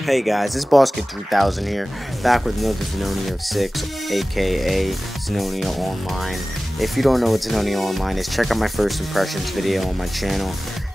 Hey guys, it's Boss Kid 3000 here, back with another Zenonia 6, aka Zenonia Online. If you don't know what Zenonia Online is, check out my first impressions video on my channel.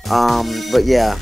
Um, but yeah,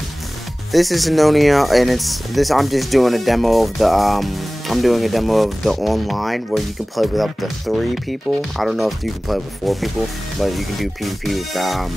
this is Zenonia, and it's this. I'm just doing a demo of the um, I'm doing a demo of the online where you can play with up to three people. I don't know if you can play with four people, but you can do PvP with um,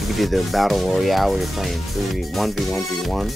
you can do the battle royale where you're playing three one v one v one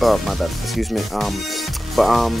Oh, my bad. Excuse me. Um, but um,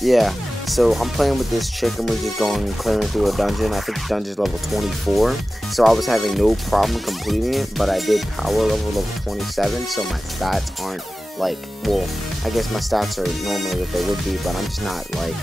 yeah. So I'm playing with this chick and we're just going clearing through a dungeon. I think the dungeon's level 24. So I was having no problem completing it, but I did power level level 27, so my stats aren't like well, I guess my stats are normally what they would be, but I'm just not like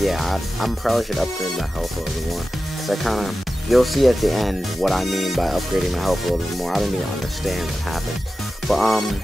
yeah. I, I'm probably should upgrade my health a little more because I kind of you'll see at the end what I mean by upgrading my health a little bit more. I don't even understand what happens, but um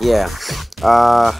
yeah. Uh,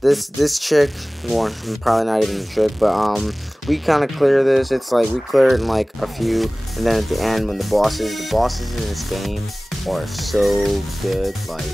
this this chick, well, probably not even a chick, but um, we kind of clear this. It's like we clear it in like a few, and then at the end when the bosses, the bosses in this game are so good. Like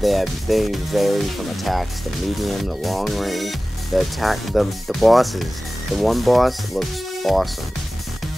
they have, they vary from attacks to medium to long range. The attack, the the bosses, the one boss looks awesome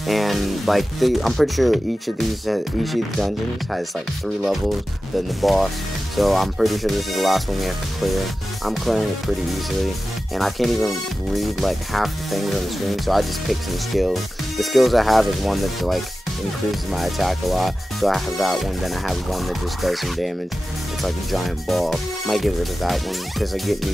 and like the, I'm pretty sure each of these uh, each of the dungeons has like three levels Then the boss so I'm pretty sure this is the last one we have to clear. I'm clearing it pretty easily and I can't even read like half the things on the screen so I just pick some skills. The skills I have is one that like increases my attack a lot so I have that one then I have one that just does some damage. It's like a giant ball. Might get rid of that one because I get new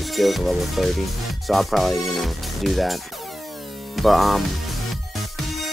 skills at level 30 so I'll probably you know do that. But um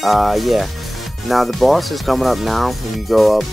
uh, yeah. Now the boss is coming up now. You go up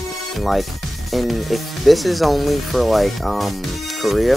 like, and if this is only for like um Korea,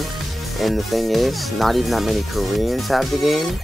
and the thing is, not even that many Koreans have the game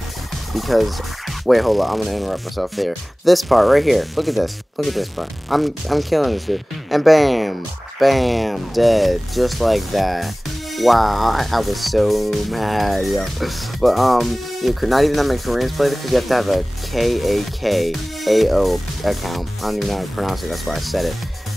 because. Wait, hold on. I'm gonna interrupt myself there. This part right here. Look at this. Look at this part. I'm I'm killing this dude. And bam, bam, dead, just like that. Wow, I, I, was so mad, yeah. But um, you know, not even that many Koreans play it because you have to have a K A K A O account. I don't even know how to pronounce it. That's why I said it.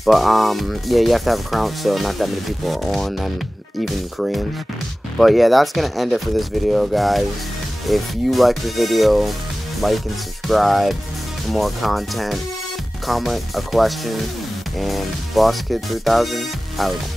But um, yeah, you have to have a account, so not that many people are on. I'm even Koreans. But yeah, that's gonna end it for this video, guys. If you like the video, like and subscribe for more content. Comment a question, and Boss Kid 3000 out.